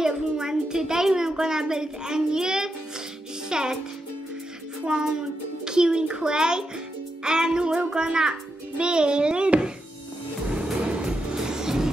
Hi everyone, today we're gonna build a new set from KiwiCo and we're gonna build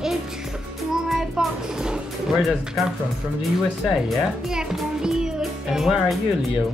it from my box. Where does it come from? From the USA, yeah? Yeah, from the USA And where are you, Leo?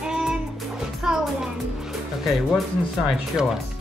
and Poland. Okay, what's inside? Show us.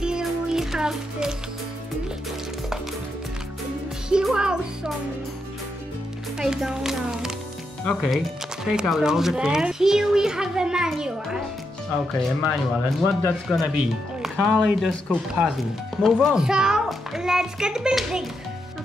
Here we have this. Here are some. I don't know. Okay, take out all the things. Here we have a manual. Okay, a manual. And what that's gonna be? Kaleidoscope puzzle. Move on. So let's get building.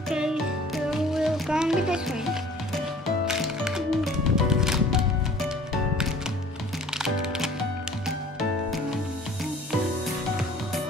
Okay, so we're going with this one.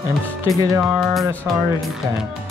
And stick it hard as hard as you can.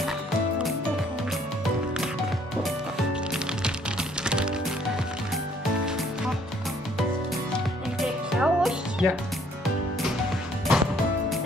Yeah.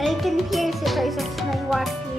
Ale ten pierwszy to jest najłatwiej.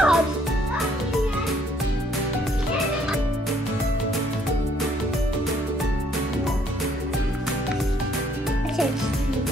Patrz!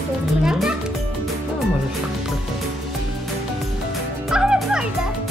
Mhm. Prawda? No, możesz się przestać. Ale fajne! I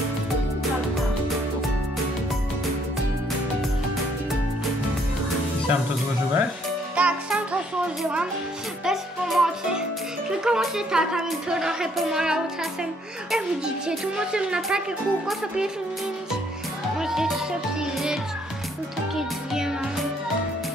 sam to złożyłeś? Tak, sam to złożyłam bez pomocy. Tylko może tata mi trochę pomagał czasem. Jak widzicie, tu możemy na takie kółko sobie wymienić. Możecie sobie przyjrzeć. Tu takie dwie mam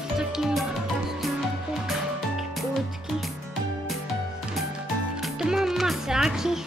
z takimi kasztanką. Takie płytki. Tu mam masaki.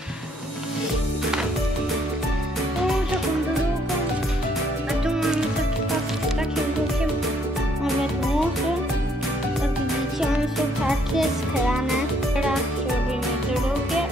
Takie sklane. Teraz robimy drugie.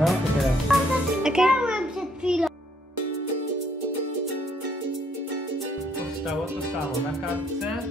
No, to teraz. Zagrałem przed chwilą. Powstało to samo na kartce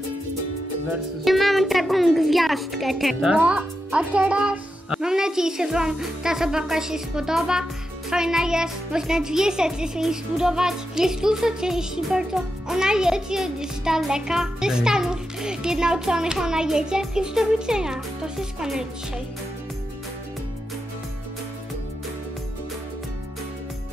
versus... I mamy taką gwiazdkę teraz. Tak? No, a teraz mam nadzieję, że Wam ta zabawka się spodoba. Fajna jest, można dwie sety sobie zbudować. Jest dużo części bardzo. Ona jedzie z daleka, ze. Stanów Zjednoczonych ona jedzie. I do widzenia. To wszystko na dzisiaj.